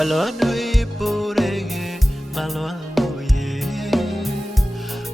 အလွန်တွေပူတဲ့ငယ်မလွန်မှုရဲ့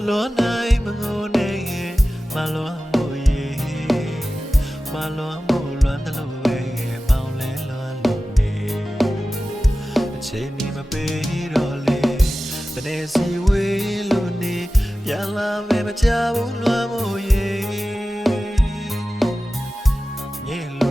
လွန်နိုင်မငိုနေငယ်မလွန်မှုရဲ့မလွန်မှုလွန်တယ်လို့ပဲငယ်ပေါင်လဲလွန်လို့နေအချိန်မီမပေးတော့လေတနေ့စီဝေးလို့နေပြန်လာမယ်မချဘူးလွန်မှုရဲ့ငယ်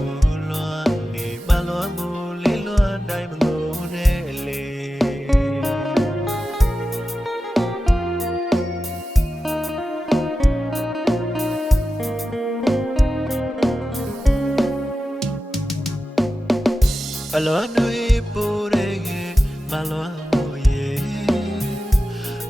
လွန်တွေပိုတဲ့ငယ်မလွန်မှုရဲ့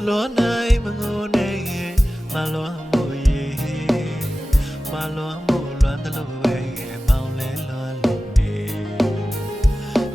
လွန်နိုင်မငိုနေရဲ့မလွန်မှုရဲ့မလွန်မှုလွန်တယ်လို့ပဲမောင်လဲလွန်လို့နေ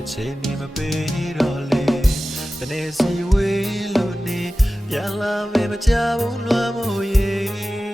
အချိန်ဒီမပေးတော့လေတနေ့စီဝေးလို့နေပြန်လာမယ်မကြဘူးလွန်မှုရဲ့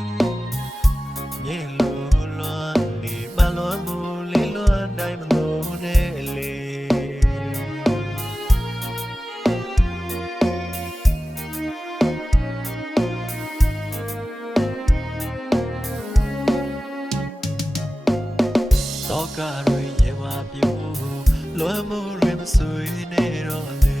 တွေမဆွေးနေတော့လေ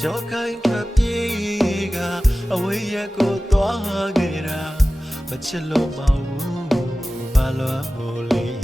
ကြောက်ခိုင်းထွက်ပြေးကအဝေးရက်ကိုသွားခဲ့တာမချစ်လို့မဟုတ်ဘူးမလွမ်းမှုလေး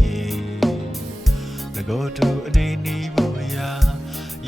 ငကိုတူအနေနီးဖို့ရာ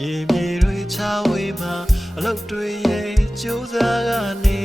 ရေမြေတွေချဝေးမှာအလုတ်တွေရဲ့ကြိုးစားကနေ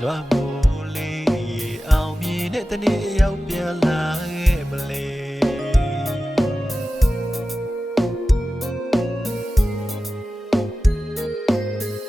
လွမ်းမိုးလေး အောင်မြင်တဲ့တနေ့ရောက်ပြန်လာရဲ့မလဲ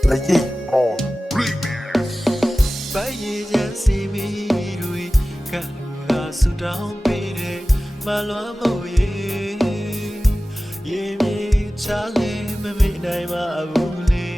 Legit on ပိုင်ရချမ်းစီမီတွေကလူဟာဆူတောင်းပေးတဲ့မလွမ်းမိုးရဲ့ရေမြေချလေးမမေ့နိုင်ပါဘူးလေ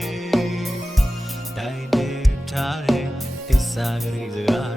တိုင်းနေထားတဲ့အစ္စာကလေးစကားတွေ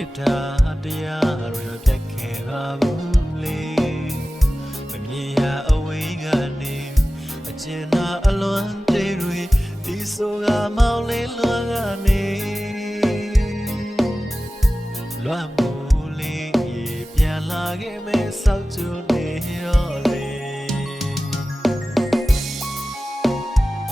မြတ်တာတရားတွေမပြတ်ခဲ့ပါဘူးလေမမြင်ရအဝေးကနေအကျဉ်းသာအလွန်တေးတွေဒီဆိုကမောင်းလေးလွန်ကနေလွမ်းမိုးလေးပြန်လာခဲ့မယ်စောက်ကြနေတော့လေ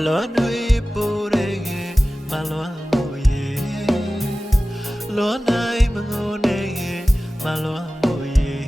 အလွန်တွေပိုတဲ့ငယ်မလွန်မှုရဲ့လွန်နိုင်မငိုနေရဲ့မလွန်မှုရဲ့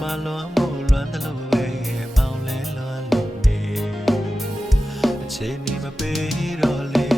မလွန်မှုလွန်တယ်လို့ပဲမောင်လဲလွန်လို့နေအချိန်ဒီမပေးတော့လေ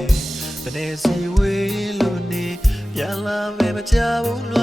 တနေ့စီဝေးလို့နေပြန်လာမယ်မကြဘူးလွ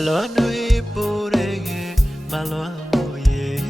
အလွန်တွေပိုတဲ့ငယ်မလွန်မှုရဲ့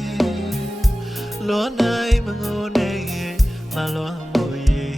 လွန်နိုင်မငိုနေရဲ့မလွန်မှုရဲ့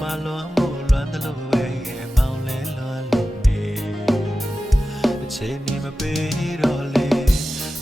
မလွန်မှုလွန်တယ်လို့ပဲမောင်လဲလွန်လို့နေအချိန်ဒီမပေးတော့လေ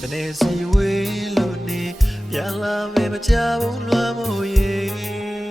တနေ့စီဝေးလို့နေပြန်လာမယ်မကြဘူးလွန်မှုရဲ့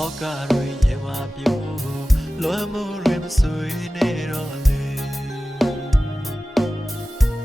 တော့ကတွေရေဝပြိုးလွမ်းမှုတွေမဆွေးနေတော့လေ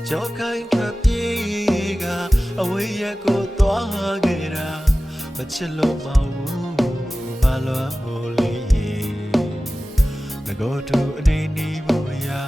ကြောက်ခိုင်းထွက်ပြေးကအဝေးရက်ကိုသွားခဲ့တာမချစ်လို့မဟုတ်ဘူးမလွမ်းမို့လေးငကိုတူအနေနီးဖို့ရာ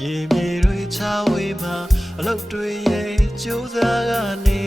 ရေမြေတွေချဝေးမှာအလုတ်တွေရဲ့ကြိုးစားကနေ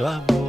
လွမ်းမို့လေးအောင်မြင်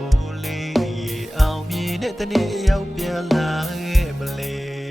တဲ့တနေ့ရောက်ပြန်လာရဲ့မလေး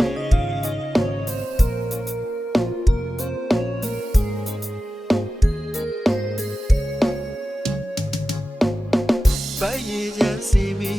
ပိုင်ရည်ချမ်းစီမီ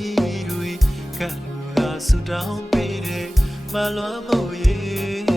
တွေကလူဟာဆူတောင်းပေးတဲ့မလွမ်းမို့ရေရေ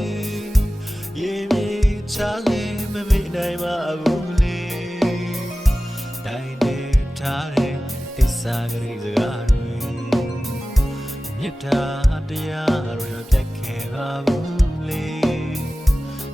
မြတ်တာတရားတွေပြတ်ခဲ့ပါဘူးလေ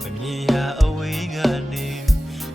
မမြင်ရအဝေးကနေ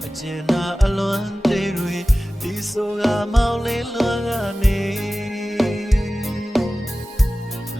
အကျဉ်းသာအလွန်တေးတွေဒီဆိုကမောင်းလေးလွန်ကနေ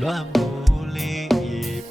လွမ်းမို့လေး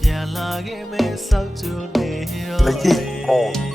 ပြန်လာခဲ့မယ်စောက်ကြနေတော့လက်ကြီးမော်